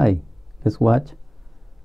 Hi, let's watch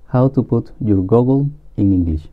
how to put your Google in English.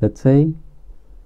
Let's say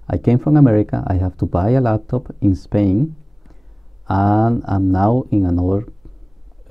I came from America, I have to buy a laptop in Spain, and I'm now in another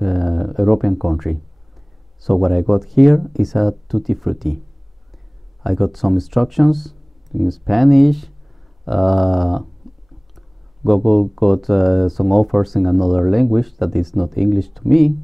uh, European country. So what I got here is a tutti frutti. I got some instructions in Spanish. Uh, Google got uh, some offers in another language that is not English to me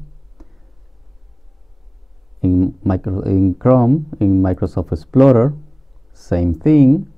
in, micro, in Chrome, in Microsoft Explorer, same thing.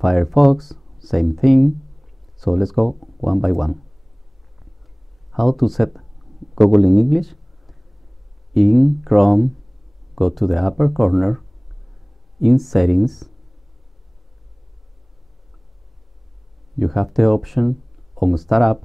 Firefox, same thing. So let's go one by one. How to set Google in English? In Chrome, go to the upper corner, in Settings, you have the option on Startup,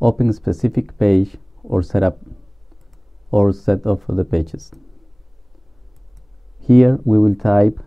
open specific page or setup or set of the pages. Here we will type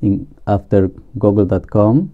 in after google.com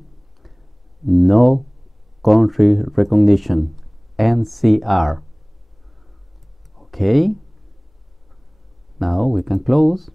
no country recognition NCR okay. Now we can close.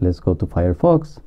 Let's go to Firefox.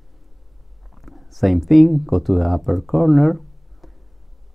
Same thing go to the upper corner.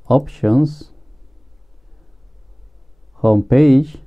Options. Home page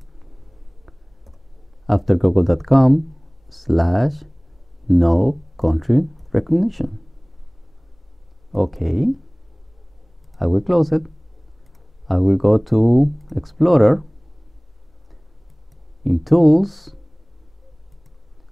after google.com slash no country recognition. Okay I will close it. I will go to Explorer in tools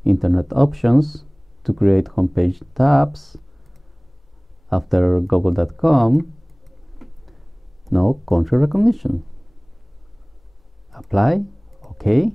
internet options to create homepage tabs after google.com no country recognition. Apply okay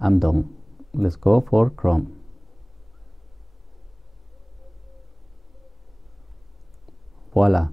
I'm done. Let's go for Chrome. Voila.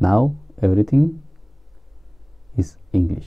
Now everything is English.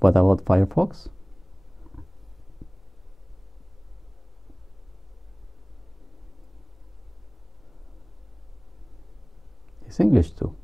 What about Firefox? It's English too.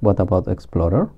What about Explorer?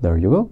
There you go.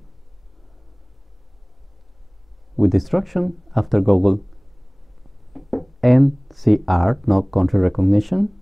With instruction after Google NCR, no country recognition,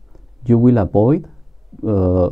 you will avoid uh,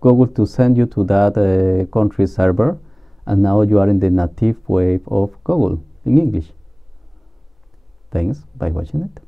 Google to send you to that uh, country server and now you are in the native wave of Google in English. Thanks by watching it.